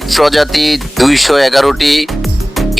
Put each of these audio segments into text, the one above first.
উদ্ভিদ প্রজাতি দুইশো এগারোটি।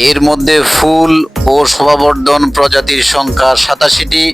এর মধ্যে ফুল ও শোভাবর্ধন প্রজাতির সংখ্যা সাতাশিটি।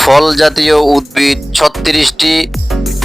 ফল জাতীয় উদ্ভিদ ছত্রিশটি,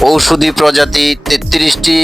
ঔষধি প্রজাতি তেত্রিশটি,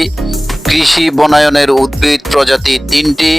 কৃষি বনায়নের উদ্ভিদ প্রজাতি তিনটি।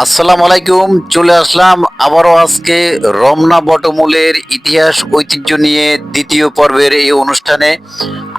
আসসালামু আলাইকুম চলে আসলাম আবারও আজকে রমনা বটমূলের ইতিহাস ঐতিহ্য নিয়ে দ্বিতীয় পর্বের এই অনুষ্ঠানে।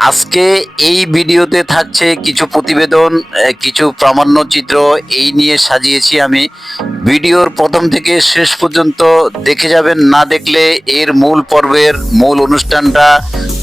আজকে এই ভিডিওতে থাকছে কিছু প্রতিবেদন কিছু প্রামাণ্য চিত্র এই নিয়ে সাজিয়েছি আমি। ভিডিওর প্রথম থেকে শেষ পর্যন্ত দেখে যাবেন, না দেখলে এর মূল পর্বের মূল অনুষ্ঠানটা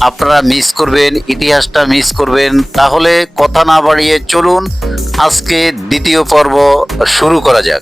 আপনারা মিস করবেন, ইতিহাসটা মিস করবেন। তাহলে কথা না বাড়িয়ে চলুন, আজকে দ্বিতীয় পর্ব শুরু করা যাক।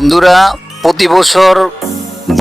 বন্ধুরা, প্রতি বছর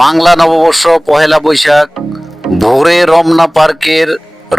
বাংলা নববর্ষ, পহেলা বৈশাখ, ভোরে রমনা পার্কের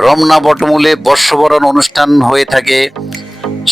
রমনা বটমূলে বর্ষবরণ অনুষ্ঠান হয়ে থাকে।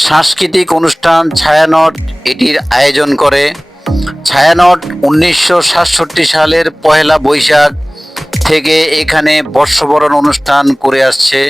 সাংস্কৃতিক অনুষ্ঠান ছায়ানট এটির আয়োজন করে। ছায়ানট উনিশশো সাতষট্টি সালের পহেলা বৈশাখ থেকে এখানে বর্ষবরণ অনুষ্ঠান করে আসছে।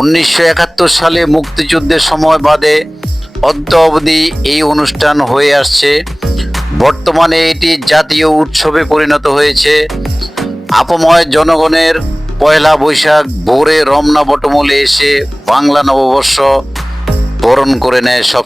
উনিশশো একাত্তর সালে মুক্তিযুদ্ধের সময় বাদে অদ্য অবধি এই অনুষ্ঠান হয়ে আসছে। বর্তমানে এটি জাতীয় উৎসবে পরিণত হয়েছে। আপময় জনগণের পয়লা বৈশাখ ভোরে রমনা বটমূলে এসে বাংলা নববর্ষ বরণ করে নেয় সব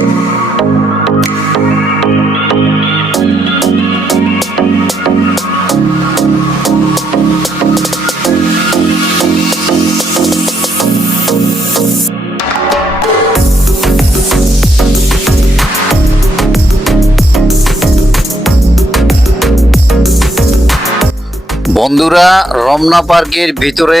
বন্ধুরা, রমনা পার্কের ভিতরে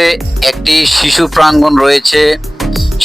একটি শিশু প্রাঙ্গণ রয়েছে।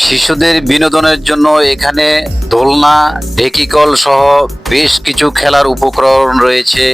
শিশুদের বিনোদনের জন্য এখানে দোলনা, ঢেকিকল সহ বেশ কিছু খেলার উপকরণ রয়েছে।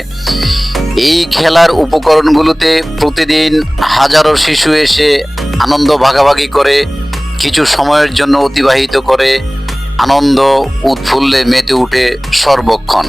এই খেলার উপকরণগুলোতে প্রতিদিন হাজারো শিশু এসে আনন্দ ভাগাভাগি করে, কিছু সময়ের জন্য অতিবাহিত করে, আনন্দ, উৎফুল্লে মেতে উঠে সর্বক্ষণ।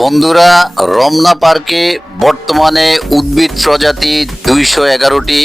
বন্ধুরা, রমনা পার্কে বর্তমানে উদ্ভিদ প্রজাতি দুইশো এগারোটি।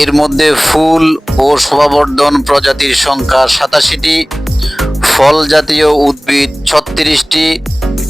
এর মধ্যে ফুল ও শোভাবর্ধন প্রজাতির সংখ্যা সাতাশিটি। ফল জাতীয় উদ্ভিদ ছত্রিশটি,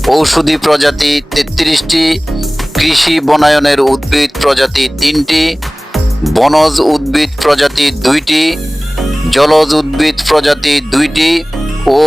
ঔষধি প্রজাতি তেত্রিশটি, কৃষি বনায়নের উদ্ভিদ প্রজাতি তিনটি, বনজ উদ্ভিদ প্রজাতি দুইটি, জলজ উদ্ভিদ প্রজাতি দুইটি ও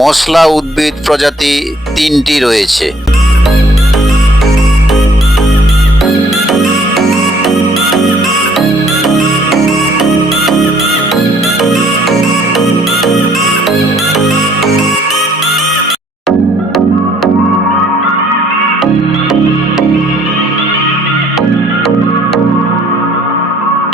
মশলা উদ্ভিদ প্রজাতি তিনটি রয়েছে।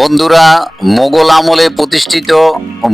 বন্ধুরা, মোগল আমলে প্রতিষ্ঠিত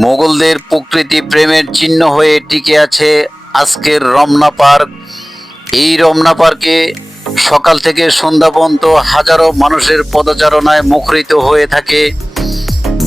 মোগলদের প্রকৃতি প্রেমের চিহ্ন হয়ে টিকে আছে আজকের রমনা পার্ক। এই রমনা পার্কে সকাল থেকে সন্ধ্যা পর্যন্ত হাজারো মানুষের পদচারণায় মুখরিত হয়ে থাকে।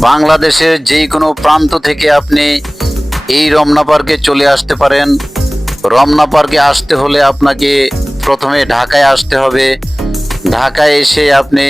বাংলাদেশের যেই কোনো প্রান্ত থেকে আপনি এই রমনা পার্কে চলে আসতে পারেন। রমনা পার্কে আসতে হলে আপনাকে প্রথমে ঢাকায় আসতে হবে। ঢাকায় এসে আপনি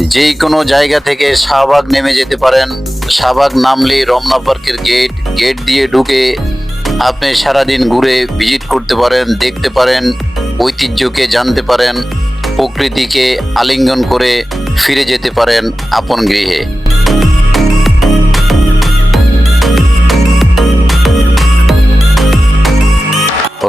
যেই কোনো জায়গা থেকে শাহবাগ নেমে যেতে পারেন। শাহবাগ নামলে রমনা পার্কের গেট গেট দিয়ে ঢুকে আপনি সারাদিন ঘুরে ভিজিট করতে পারেন, দেখতে পারেন, ঐতিহ্যকে জানতে পারেন, প্রকৃতিকে আলিঙ্গন করে ফিরে যেতে পারেন আপন গৃহে।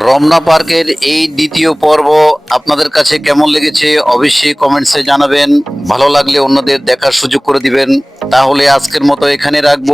রমনা পার্কের এই দ্বিতীয় পর্ব আপনাদের কাছে কেমন লেগেছে অবশ্যই কমেন্টসে জানাবেন। ভালো লাগলে অন্যদের দেখার সুযোগ করে দিবেন। তাহলে আজকের মতো এখানে রাখব।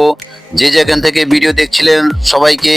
যে যেখান থেকে ভিডিও দেখছিলেন, সবাইকে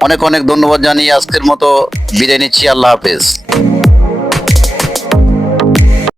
অনেক অনেক ধন্যবাদ জানিয়ে আজকের মতো বিদায় নিচ্ছি। আল্লাহ হাফেজ।